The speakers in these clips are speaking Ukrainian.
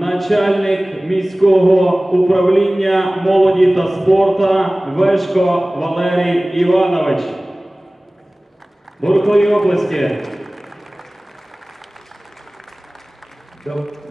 Начальник міського управління молоді та спорту Вешко Валерій Іванович. Бурхливі оплески.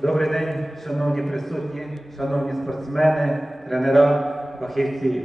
Добрий день, шановні присутні, шановні спортсмени, тренера, фахівці.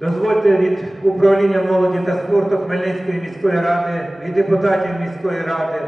Дозвольте від управління молоді та спорту Хмельницької міської ради, від депутатів міської ради,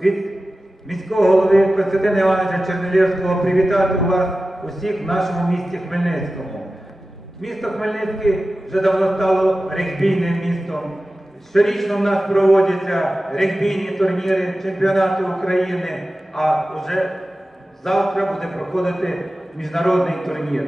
від міського голови Костянтина Івановича Чернелєвського привітати вас усіх в нашому місті Хмельницькому. Місто Хмельницький вже давно стало регбійним містом. Щорічно в нас проводяться регбійні турніри, чемпіонати України, а вже завтра буде проходити міжнародний турнір.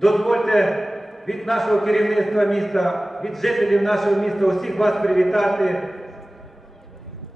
Дозвольте від нашого керівництва міста, від жителів нашого міста усіх вас привітати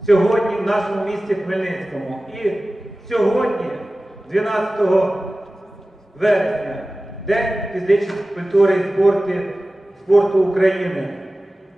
сьогодні в нашому місті Хмельницькому. І сьогодні, 12 вересня, День фізичної культури і спорту, спорту України.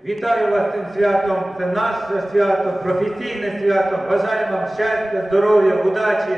Вітаю вас цим святом. Це наше свято, професійне свято. Бажаю вам щастя, здоров'я, удачі.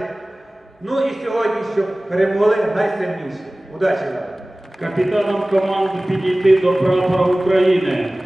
Ну і сьогодні, щоб перемогли найсильніші. Удачі вам! Капітаном команди підійти до прапора України.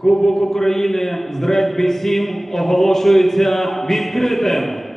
Кубок України з регбі 7 оголошується відкритим.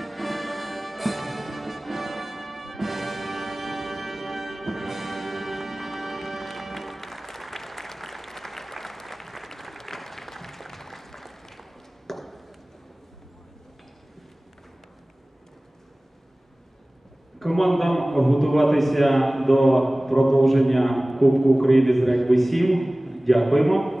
Командам готуватися до продовження Кубку України з регби 7. Дякуємо.